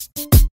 You're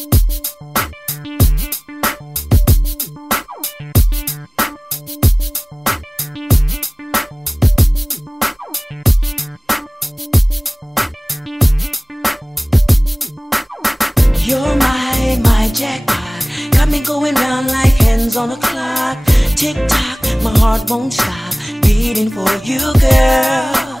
jackpot. Got me going round like hands on a clock. Tick tock, my heart won't stop beating for you, girl.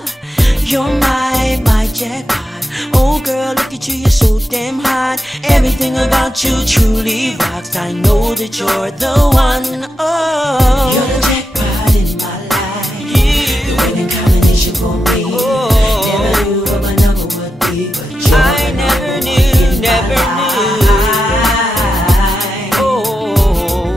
You're my, my jackpot. Oh, girl, look at you, you're so damn hot. Everything about you truly rocks. I know that you're the one. Oh, you're the jackpot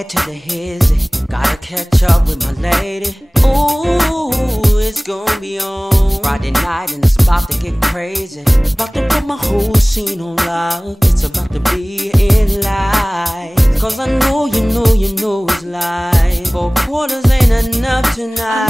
way to the hizzy. Gotta catch up with my lady. Ooh, it's gonna be on Friday night and it's about to get crazy. About to put my whole scene on lock. It's about to be in life. Cause I know you know you know it's life. Four quarters ain't enough tonight.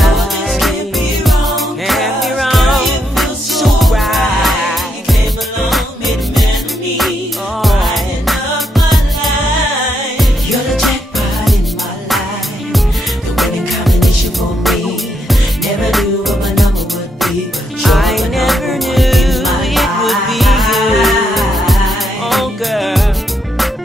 Can't be wrong. Can't be wrong. Girl, so, So right. right. You came along,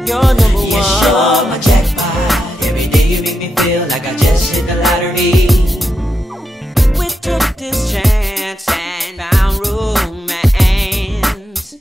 you're number one. Yes, you're my jackpot. Every day you make me feel like I just hit the lottery. We took this chance and found romance.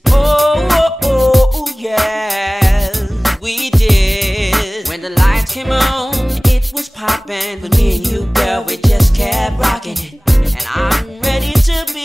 Oh, oh, oh, oh, yes, we did. When the lights came on, it was popping. But me and you, girl, we just kept rocking it. And I'm ready to be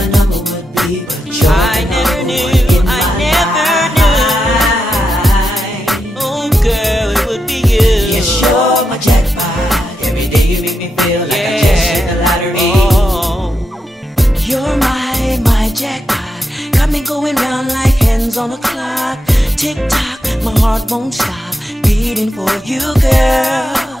on a clock. Tick tock, my heart won't stop beating for you, girl.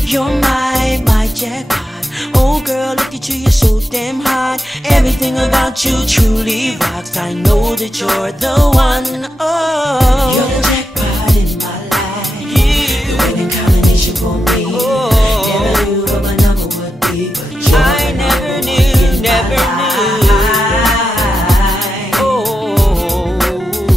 You're my, my jackpot. Oh, girl, look at you, you're so damn hot. Everything about you truly rocks. I know that you're the one. Oh, you're the jackpot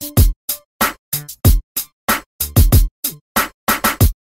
you